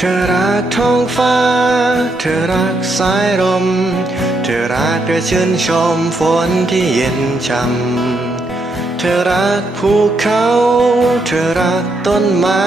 เธอรักท้องฟ้า เธอรักสายลม เธอรักและชื่นชมฝนที่เย็นช่ำ เธอรักภูเขา เธอรักต้นไม้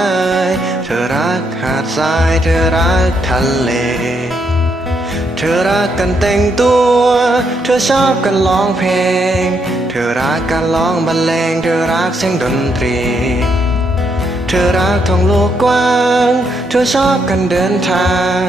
เธอรักหาดทราย เธอรักทะเล เธอรักกันแต่งตัว เธอชอบกันร้องเพลง เธอรักการร้องบรรเลง เธอรักเสียงดนตรี เธอรักท่องโลกกว้าง เธอชอบกันเดินทาง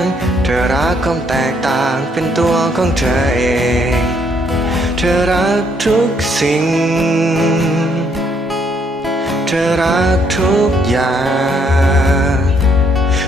เธอรักความแตกต่างเป็นตัวของเธอเอง เธอรักทุกสิ่ง เธอรักทุกอย่าง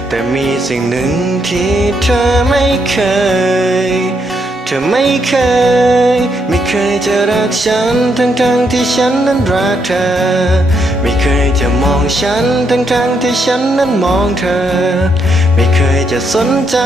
แต่มีสิ่งหนึ่งที่เธอไม่เคย เธอไม่เคย ไม่เคยจะรักฉันทั้งทั้งๆที่ฉันนั้นรักเธอ ไม่เคยจะมองฉันทั้งทั้งๆที่ฉันนั้นมองเธอ ไม่เคยจะสนใจ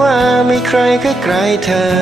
ว่ามีใครใกล้เธอ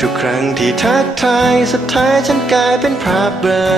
ทุกครั้งที่ทักทายสุดท้ายฉันกลายเป็นภาพเบลอ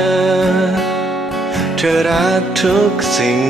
เธอรักทุกสิ่ง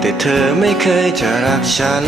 แต่เธอไม่เคยจะรักฉัน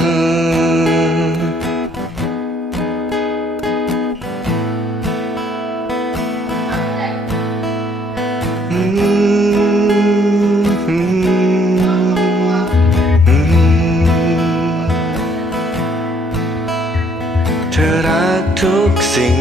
ธอรักทุกสิ่ง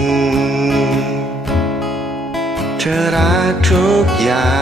เธอรักทุกอย่า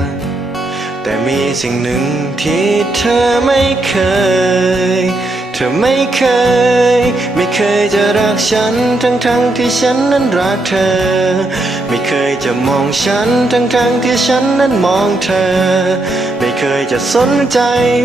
ง แต่มีสิ่งหนึ่งที่เธอไม่เคย เธอไม่เคย ไม่เคยจะรักฉัน ทั้งทั้งๆที่ฉันนั้นรักเธอ ไม่เคยจะมองฉัน ทั้งทั้งที่ฉันนั้นมองเธอ ไม่เคยจะสนใจ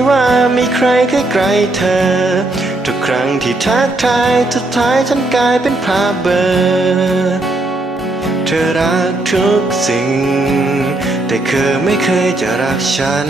ว่ามีใครใกล้ๆเธอ ทุกครั้งที่ทักทายสุดท้ายฉันกลายเป็นภาพเบอร์เธอรักทุกสิ่ง แต่เธอไม่เคยจะรักฉัน